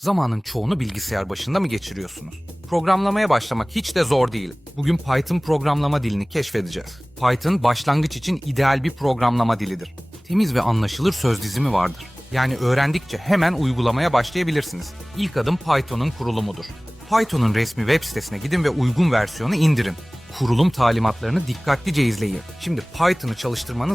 Zamanın çoğunu bilgisayar başında mı geçiriyorsunuz? Programlamaya başlamak hiç de zor değil. Bugün Python programlama dilini keşfedeceğiz. Python başlangıç için ideal bir programlama dilidir. Temiz ve anlaşılır söz dizimi vardır. Yani öğrendikçe hemen uygulamaya başlayabilirsiniz. İlk adım Python'un kurulumudur. Python'un resmi web sitesine gidin ve uygun versiyonu indirin. Kurulum talimatlarını dikkatlice izleyin. Şimdi Python'ı çalıştırmanın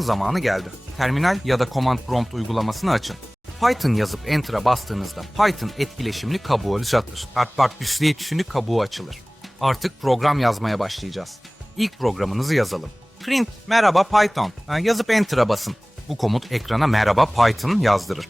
zamanı geldi. Terminal ya da Command Prompt uygulamasını açın. Python yazıp Enter'a bastığınızda Python etkileşimli kabuğu olacaktır. Artbart büsleyicisini kabuğu açılır. Artık program yazmaya başlayacağız. İlk programınızı yazalım. Print merhaba Python. Yazıp Enter'a basın. Bu komut ekrana merhaba Python yazdırır.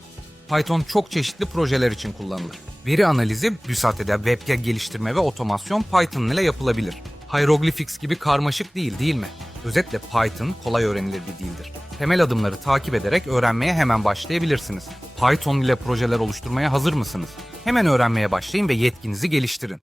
Python çok çeşitli projeler için kullanılır. Veri analizi, BÜSAT'ede webgag geliştirme ve otomasyon Python ile yapılabilir. Hieroglyphics gibi karmaşık değil değil mi? Özetle Python kolay öğrenilir bir dildir. Temel adımları takip ederek öğrenmeye hemen başlayabilirsiniz. Python ile projeler oluşturmaya hazır mısınız? Hemen öğrenmeye başlayın ve yetkinizi geliştirin.